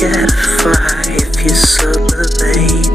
get far if you sublimate.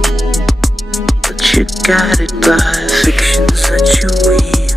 But you're guided by fictions that you weave.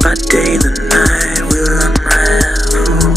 By day and night will unravel.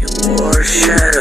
Your war shadow.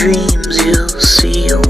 dreams you'll see a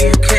you